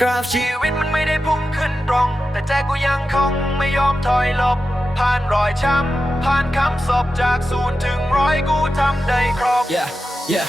กราฟชีวิตมันไม่ได้พุ่งขึ้นตรง แต่ใจกูยังคงไม่ยอมถอยหลบ ผ่านรอยช้ำ ผ่านคำสบจากศูนย์ถึงร้อยกูทำได้ครบ yeah yeah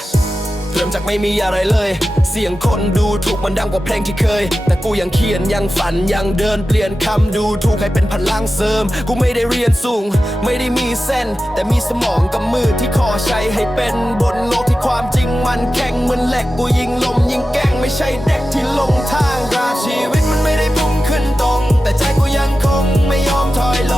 เริ่มจากไม่มีอะไรเลย เสียงคนดูถูกมันดังกว่าเพลงที่เคย แต่กูยังเขียนยังฝันยังเดินเปลี่ยนคำดูถูกให้เป็นพลังเสริม กูไม่ได้เรียนสูง ไม่ได้มีเส้น แต่มีสมองกับมือที่ขอใช้ให้เป็นบนโลกที่ความจริงมันแข็งเหมือนเหล็กกูยิงลมยิงแกงไม่ใช่เด็ก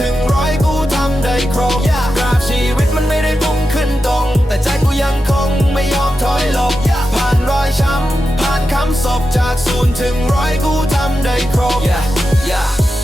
ถึงร้อยกูทำได้ครบกราฟชีวิตมันไม่ได้พุ่งขึ้นตรง แต่ใจกูยังคงไม่ยอมถอยหลบ ผ่านรอยช้ำ ผ่านคำศพจากศูนย์ถึงร้อยกูทำได้ครบ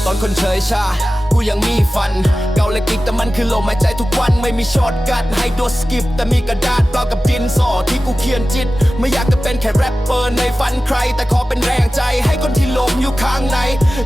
ตอนคนเฉยชา กูยังมีฟัน เกาเล็กๆแต่มันคือลมหายใจทุกวัน ไม่มีช็อตกัดให้ตัวสกิป แต่มีกระดาษเปล่ากับดินสอที่กูเขียนจิต ไม่อยากจะเป็นแค่แรปเปอร์ในฝันใคร แต่ขอเป็นแรงใจให้คนที่หลงอยู่ข้างใน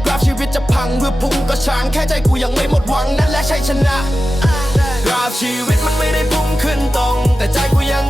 กราฟชีวิตจะ พังหรือพุ่งก็ช่างแค่ใจกูยังไม่หมดหวังนั่นแหละชัยชนะกราฟชีวิตมันไม่ได้พุ่งขึ้นตรง แต่ใจกูยัง